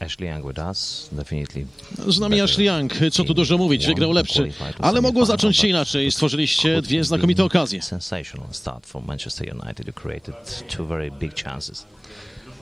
Ashley Young with us, definitely. Z nami Ashley Young, co tu dużo mówić, wygrał lepszy, ale mogło zacząć się inaczej. Stworzyliście dwie znakomite okazje. Sensational start for Manchester United. You created two very big chances.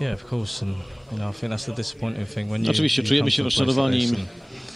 Yeah, of course, and you know, I think that's the disappointing thing when you, Oczywiście you czujemy się rozczarowani.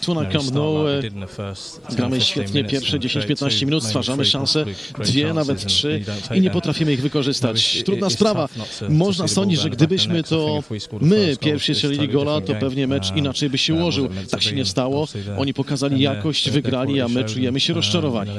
Tu na know, Camp Nou e, did in the first 10, gramy 15 świetnie pierwsze and create 10-15 two, minut, stwarzamy szanse, dwie, nawet trzy i nie potrafimy ich wykorzystać. No, Trudna sprawa. Można sądzić, że gdybyśmy to my pierwsi strzelili gola, to pewnie mecz inaczej by się uh, ułożył. Tak się nie stało. Oni pokazali their- jakość, wygrali, a my czujemy się um, rozczarowani.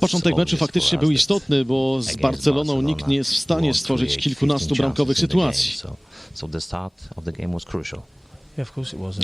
Początek meczu faktycznie był istotny, bo z Barceloną nikt nie jest w stanie stworzyć kilkunastu 15 bramkowych sytuacji.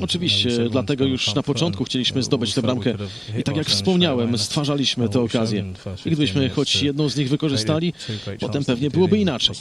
Oczywiście, dlatego już na początku chcieliśmy zdobyć tę bramkę. I tak jak wspomniałem, stwarzaliśmy te okazje. the first I gdybyśmy 15 choć jedną z nich wykorzystali, potem pewnie byłoby inaczej.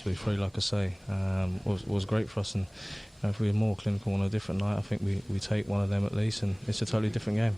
If we were more clinical on a different night, I think we, we take one of them at least, and it's a totally different game.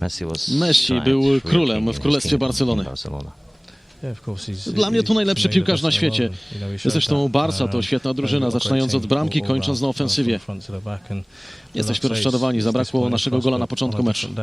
Messi was Messi był królem w królestwie Barcelony. in Barcelona. Yeah, of course, he's, Dla mnie to najlepszy to me the piłkarz na świecie. Zresztą Barca to um, świetna drużyna, zaczynając od bramki, kończąc na from ofensywie. Jesteśmy rozczarowani, zabrakło naszego gola na początku meczu. uh,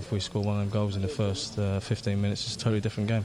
if we score one of them goals in the first uh, 15 minutes, it's a totally different game.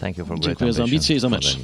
Thank you for great Dziękuję za ambicje i za mecz.